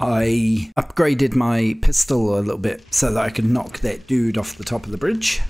I upgraded my pistol a little bit so that I could knock that dude off the top of the bridge.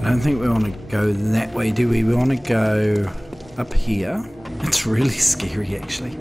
I don't think we want to go that way, do we? We want to go up here. It's really scary, actually.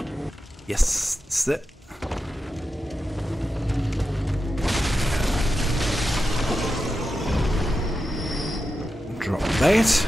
Yes, that's it. Drop that.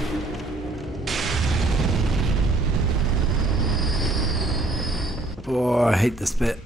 Oh, I hate this bit.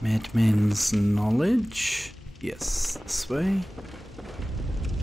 Madman's knowledge. Yes, this way.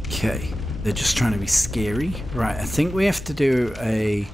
Okay, they're just trying to be scary. Right, I think we have to do a...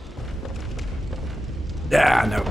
Ah, no.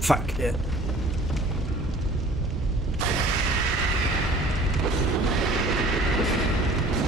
Fuck it.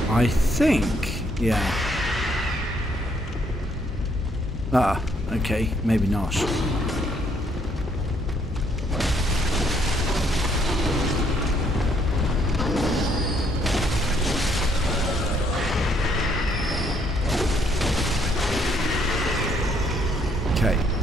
I think, yeah. Ah, okay, maybe not.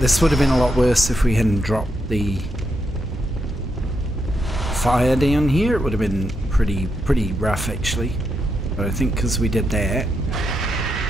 This would have been a lot worse if we hadn't dropped the fire down here. It would have been pretty, pretty rough actually. But I think because we did that,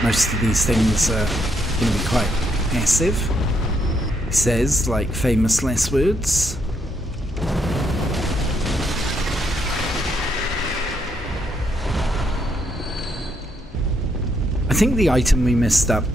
most of these things are going to be quite passive. He says, like famous last words. I think the item we messed up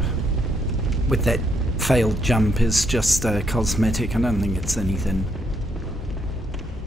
with that failed jump is just uh, cosmetic. I don't think it's anything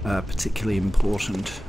uh, particularly important.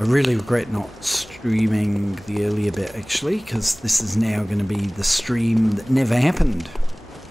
I really regret not streaming the earlier bit actually, because this is now going to be the stream that never happened.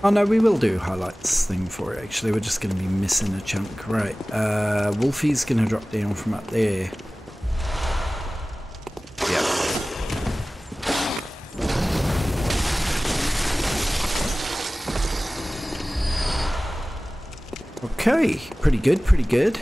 Oh no, we will do highlights thing for it actually, we're just going to be missing a chunk. Right, uh, Wolfie's going to drop down from up there. Yep. Okay, pretty good, pretty good.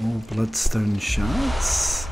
More bloodstone shards,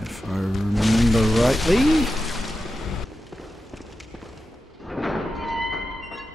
if I remember rightly.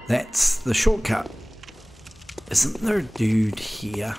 That's the shortcut. Isn't there a dude here?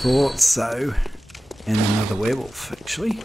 Thought so. And another werewolf, actually.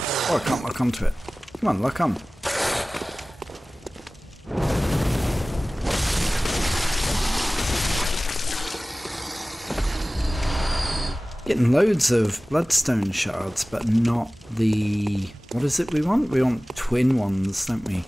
Oh, I can't lock onto it. Come on, lock on. Getting loads of bloodstone shards, but not the... What is it we want? We want twin ones, don't we?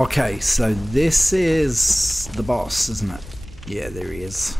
Okay, so this is the boss, isn't it? Yeah, there he is.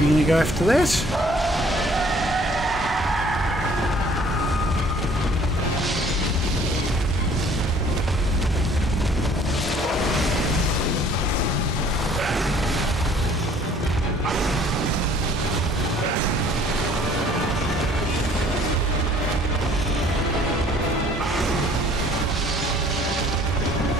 You gonna go after that?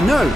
Oh no!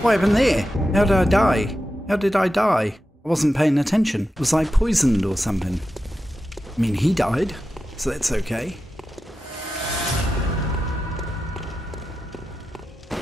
What happened there? How did I die? How did I die? I wasn't paying attention. Was I poisoned or something? I mean, he died, so that's okay. I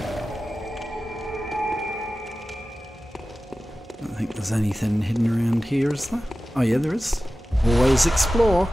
don't think there's anything hidden around here, is there? Oh yeah, there is. Always explore.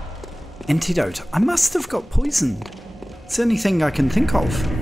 Antidote. I must have got poisoned. It's the only thing I can think of.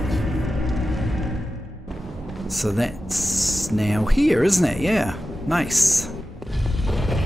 So that's now here, isn't it? Yeah. Nice.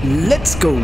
Let's go.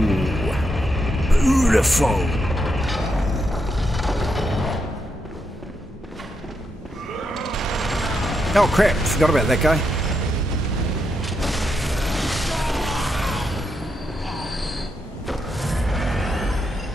Beautiful. Oh crap, forgot about that guy.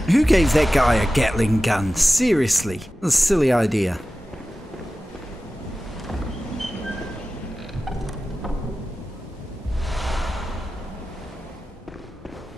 Who gave that guy a Gatling gun? Seriously, a silly idea.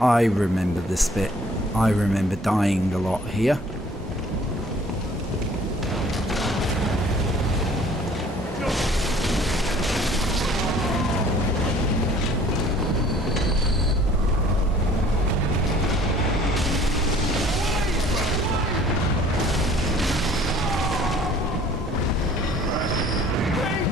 I remember this bit. I remember dying a lot here.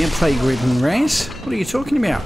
Me a plague-ridden rat? What are you talking about?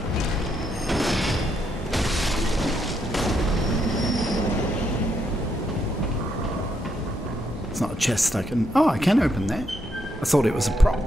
It's not a chest I can... Oh, I can open that. I thought it was a prop.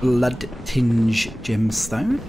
Blood tinge gemstone.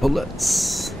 Bullets.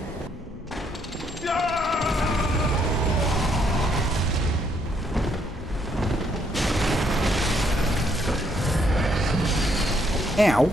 Ow.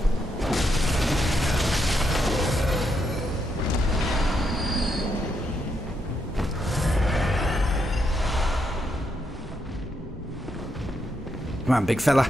Come on, big fella.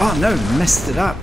Oh no, messed it up.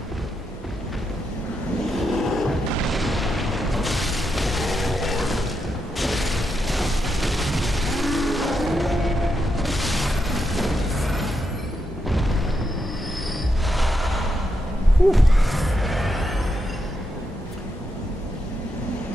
Whew.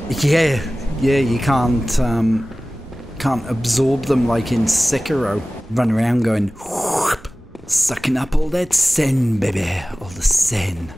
Yeah, yeah, you can't um, can't absorb them like in Sekiro. Run around going, whoop, sucking up all that sen, baby, all the sen.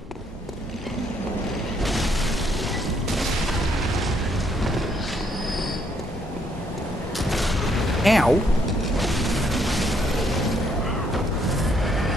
Ow.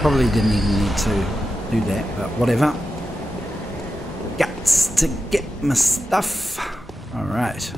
Probably didn't even need to do that, but whatever. Guts to get my stuff. Alright.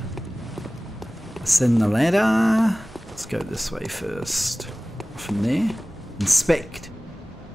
Ascend the ladder. Let's go this way first. From there. Inspect.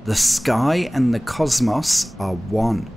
The sky and the cosmos are one.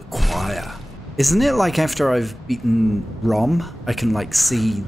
Acquire. Isn't it like after I've beaten Rom, I can like see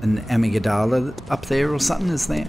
an amygdala up there or something, is that?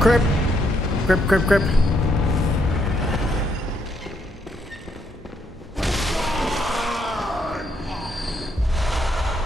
Whoa, crap! Crap, crap, crap.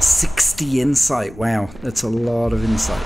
Sixty insight. Wow, that's a lot of insight.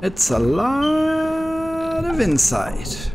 It's a lot of insight.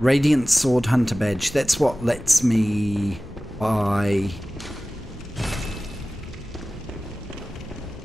Radiant Sword Hunter Badge. That's what lets me buy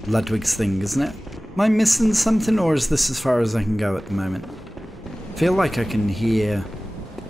Ludwig's thing, isn't it? Am I missing something or is this as far as I can go at the moment? I feel like I can hear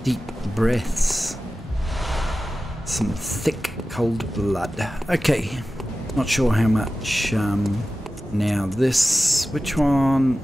deep breaths. Some thick, cold blood. Okay, not sure how much. Um, now this, which one?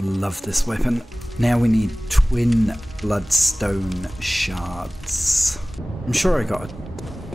Love this weapon. Now we need twin bloodstone shards. I'm sure I got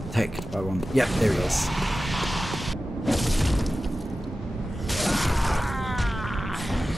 attacked by one. Yep, there he is.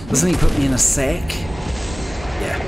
Doesn't he put me in a sack? Yeah.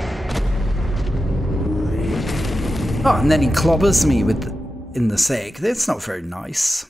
Oh, and then he clobbers me with in the sack. That's not very nice.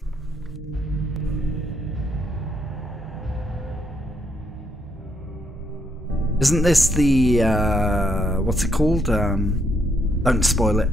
Isn't this the, uh, what's it called? Um, don't spoil it.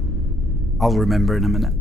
I'll remember in a minute.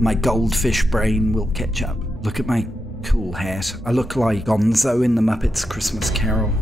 My goldfish brain will catch up. Look at my cool hat. I look like Gonzo in the Muppets Christmas Carol.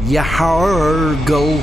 Yahar'gul.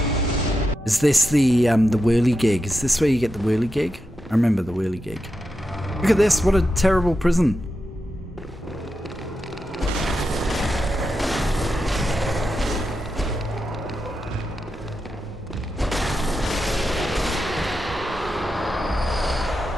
Is this the um, the whirligig? Is this where you get the whirligig? I remember the whirligig. Look at this, what a terrible prison.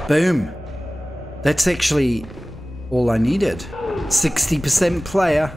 Boom. That's actually all I needed. 60% player.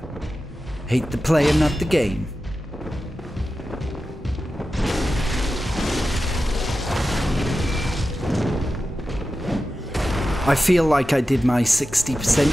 Hate the player, not the game. I feel like I did my 60%.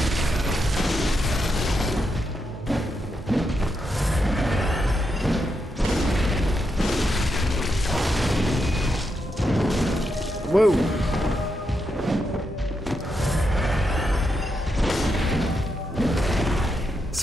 Whoa.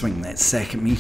Swing that sack at me.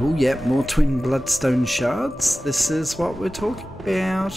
Oh, yep, more twin bloodstone shards. This is what we're talking about.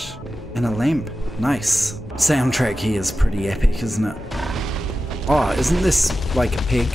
And a lamp. Nice. Soundtrack here is pretty epic, isn't it? Oh, isn't this like a pig?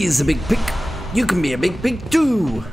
He's a big pig. You can be a big pig too.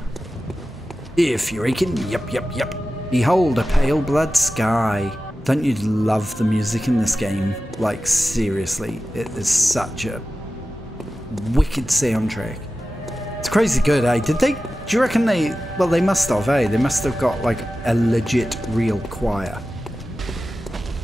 If you're aching, yep, yep, yep. Behold a pale blood sky. Don't you love the music in this game? Like, seriously, it is such a wicked soundtrack. It's crazy good, eh? Did they, do you reckon they, well, they must have, eh? They must have got, like, a legit real choir.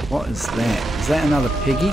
What is that? Is that another piggy?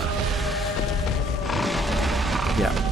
Yeah.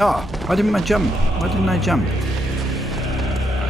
Oh, why didn't I jump? Why didn't I jump?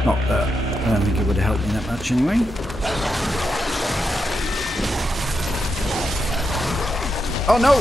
Not that. I don't think it would have helped me that much anyway. Oh no!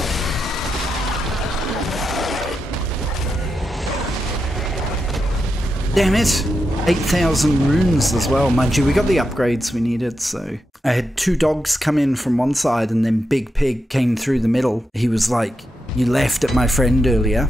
Damn it! 8,000 runes as well. Mind you, we got the upgrades we needed, so... I had two dogs come in from one side and then Big Pig came through the middle. He was like, you laughed at my friend earlier.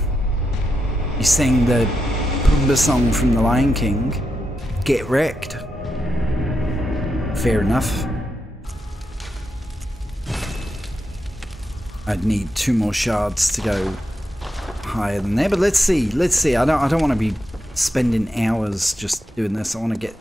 You sing the Pumbaa song from The Lion King. Get wrecked. Fair enough. I'd need two more shards to go higher than there, but let's see. Let's see. I don't. I don't want to be spending hours just doing this. I want to get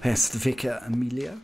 past Vicar Amelia.